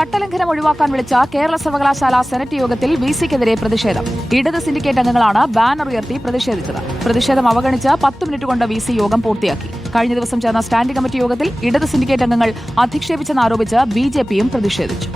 ചട്ടലംഘനം ഒഴിവാക്കാൻ വിളിച്ച കേരള സർവകലാശാല സെനറ്റ് യോഗത്തിൽ വി സിക്കെതിരെ പ്രതിഷേധം. ഇടത് സിൻഡിക്കേറ്റ് അംഗങ്ങളാണ് ബാനർ ഉയർത്തി പ്രതിഷേധിച്ചത്. പ്രതിഷേധം അവഗണിച്ച് പത്ത് മിനിറ്റ് കൊണ്ട് വി സി യോഗം പൂർത്തിയാക്കി. കഴിഞ്ഞ ദിവസം ചേർന്ന സ്റ്റാൻഡിംഗ് കമ്മിറ്റി യോഗത്തിൽ ഇടത് സിൻഡിക്കേറ്റ് അംഗങ്ങൾ അധിക്ഷേപിച്ചെന്നാരോപിച്ച് ബി ജെ പിയും പ്രതിഷേധിച്ചു.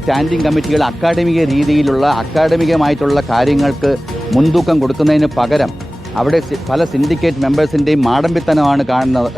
സ്റ്റാൻഡിംഗ് കമ്മിറ്റികൾ അക്കാഡമിക രീതിയിലുള്ള അക്കാഡമികമായിട്ടുള്ള കാര്യങ്ങൾക്ക് മുൻതൂക്കം കൊടുക്കുന്നതിന് പകരം അവിടെ പല സിൻഡിക്കേറ്റ് മെമ്പേഴ്സിന്റെയും മാടമ്പിത്തനമാണ് കാണുന്നത്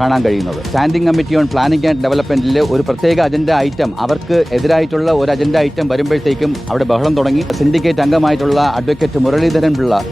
കാണാൻ കഴിയുന്നത്. Standing committee on planning and ഡെവലപ്മെന്റിൽ ഒരു പ്രത്യേക അജണ്ട ഐറ്റം അവർക്ക് എതിരായിട്ടുള്ള ഒരു അജണ്ട ഐറ്റം വരുമ്പോഴത്തേക്കും അവിടെ ബഹളം തുടങ്ങി. സിൻഡിക്കേറ്റ് അംഗമായിട്ടുള്ള അഡ്വക്കേറ്റ് മുരളീധരൻ പിള്ള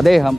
അദ്ദേഹം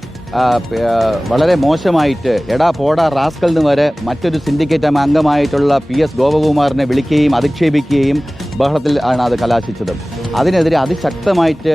വളരെ മോശമായിട്ട് എടാ പോടാ റാസ്കൽ എന്ന് വരെ മറ്റൊരു സിൻഡിക്കേറ്റ് അംഗമായിട്ടുള്ള പി എസ് ഗോപകുമാറിനെ വിളിക്കുകയും അധിക്ഷേപിക്കുകയും ബഹളത്തിൽ ആണ് അത് കലാശിച്ചത്. അതിനെതിരെ അതിശക്തമായിട്ട്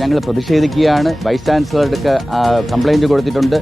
ഞങ്ങൾ പ്രതിഷേധിക്കുകയാണ്. വൈസ് ചാൻസലർക്ക് കംപ്ലൈന്റ് കൊടുത്തിട്ടുണ്ട്.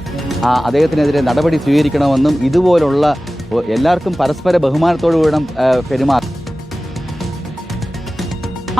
അദ്ദേഹത്തിനെതിരെ നടപടി സ്വീകരിക്കണമെന്നും ഇതുപോലുള്ള എല്ലാവർക്കും പരസ്പര ബഹുമാനത്തോടു വേണം പെരുമാറും. പെരുമാറാൻ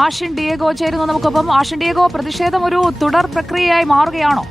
ആഷിൻ ഡിയേഗോ ചേരുന്നു നമുക്കൊപ്പം. ആഷിൻ ഡിയേഗോ പ്രതിഷേധം ഒരു തുടർ പ്രക്രിയയായി മാറുകയാണോ?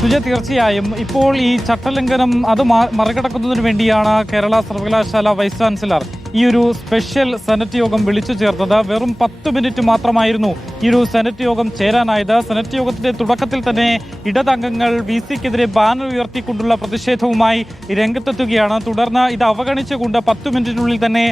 സുജ തീർച്ചയായും. ഇപ്പോൾ ഈ ചട്ടലംഘനം അത് മറികടക്കുന്നതിന് വേണ്ടിയാണ് കേരള സർവകലാശാല വൈസ് ചാൻസലർ ഈ ഒരു സ്പെഷ്യൽ സെനറ്റ് യോഗം വിളിച്ചു ചേർത്തത് വെറും പത്ത് മിനിറ്റ് മാത്രമായിരുന്നു. ഈ ഒരു സെനറ്റ് യോഗം ചേരാനായത്. സെനറ്റ് യോഗത്തിന്റെ തുടക്കത്തിൽ തന്നെ ഇടതംഗങ്ങൾ വി സിക്കെതിരെ ബാനർ ഉയർത്തിക്കൊണ്ടുള്ള പ്രതിഷേധവുമായി രംഗത്തെത്തുകയാണ്. തുടർന്ന് ഇത് അവഗണിച്ചുകൊണ്ട് പത്ത് മിനിറ്റിനുള്ളിൽ തന്നെ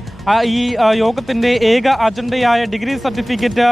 ഈ യോഗത്തിന്റെ ഏക അജണ്ടയായ ഡിഗ്രി സർട്ടിഫിക്കറ്റ്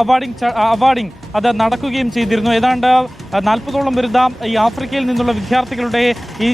അവാർഡിങ് അവാർഡിംഗ് അത് നടക്കുകയും ചെയ്തിരുന്നു. ഏതാണ്ട് നാൽപ്പതോളം വരുന്ന ഈ ആഫ്രിക്കയിൽ നിന്നുള്ള വിദ്യാർത്ഥികളുടെ ഈ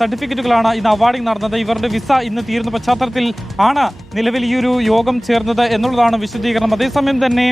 സർട്ടിഫിക്കറ്റുകളാണ് ഇന്ന് അവാർഡിംഗ് നടന്നത്. ഇവരുടെ വിസ ഇന്ന് തീർന്ന പശ്ചാത്തലത്തിൽ ആണ് നിലവിൽ ഈ ഒരു യോഗം ചേർന്നത് എന്നുള്ളതാണ് വിശദീകരണം. അതേസമയം തന്നെ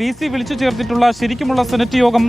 വി സി വിളിച്ചു ചേർത്തിട്ടുള്ള ശരിക്കുമുള്ള സെനറ്റ് യോഗം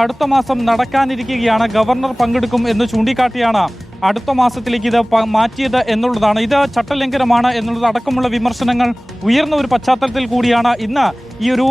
അടുത്ത മാസം നടക്കാനിരിക്കുകയാണ്. ഗവർണർ പങ്കെടുക്കും എന്ന് ചൂണ്ടിക്കാട്ടിയാണ് അടുത്ത മാസത്തിലേക്ക് ഇത് മാറ്റിയത് എന്നുള്ളതാണ്. ഇത് ചട്ടലംഘനമാണ് എന്നുള്ളത് അടക്കമുള്ള വിമർശനങ്ങൾ ഉയർന്ന ഒരു പശ്ചാത്തലത്തിൽ കൂടിയാണ് ഇന്ന് ഈ ഒരു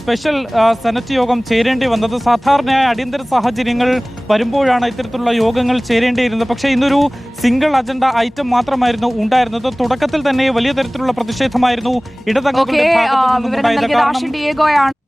സ്പെഷ്യൽ സെനറ്റ് യോഗം ചേരേണ്ടി വന്നത്. സാധാരണയായ അടിയന്തര സാഹചര്യങ്ങൾ വരുമ്പോഴാണ് ഇത്തരത്തിലുള്ള യോഗങ്ങൾ ചേരേണ്ടിയിരുന്നത്. പക്ഷേ ഇന്നൊരു സിംഗിൾ അജണ്ട ഐറ്റം മാത്രമായിരുന്നു ഉണ്ടായിരുന്നത്. തുടക്കത്തിൽ തന്നെ വലിയ തരത്തിലുള്ള പ്രതിഷേധമായിരുന്നു. ഇടതംഗങ്ങളുടെ ഭാഗത്തു കാരണം